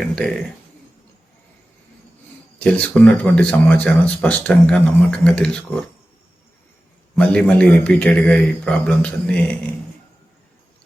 ఏంటంటే తెలుసుకున్నటువంటి సమాచారం స్పష్టంగా నమ్మకంగా తెలుసుకోరు. మళ్ళీ మళ్ళీ రిపీటెడ్గా ఈ ప్రాబ్లమ్స్ అన్నీ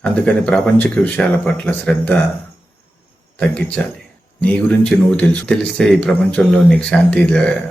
అందుకని ప్రాపంచిక విషయాల పట్ల శ్రద్ధ తగ్గించాలి. నీ గురించి నువ్వు తెలుసు తెలిస్తే ఈ ప్రపంచంలో నీకు శాంతి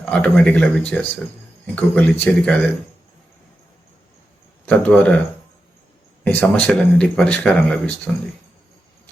ఆటోమేటిక్గా లభించేస్తుంది ఇంకొకరు ఇచ్చేది కాదు అది తద్వారా నీ సమస్యలన్నిటికి పరిష్కారం లభిస్తుంది.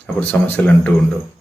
అప్పుడు సమస్యలు అంటూ ఉండవు.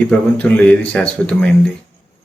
ఈ ప్రపంచంలో ఏది శాశ్వతమైంది?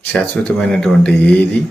శాశ్వతమైనటువంటి ఏది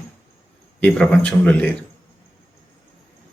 ఈ ప్రపంచంలో లేదు.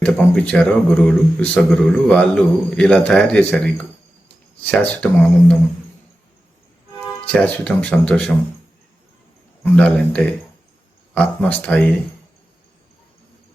ఇంత పంపించారో గురువులు విశ్వగురువులు వాళ్ళు ఇలా తయారు చేశారు. ఈ శాశ్వతం ఆనందం శాశ్వతం సంతోషం ఉండాలంటే ఆత్మస్థాయి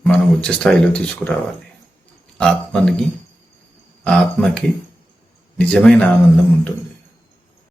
మనం ఉచ్చస్థాయిలో తీసుకురావాలి. ఆత్మనికి ఆత్మకి నిజమైన ఆనందం ఉంటుంది.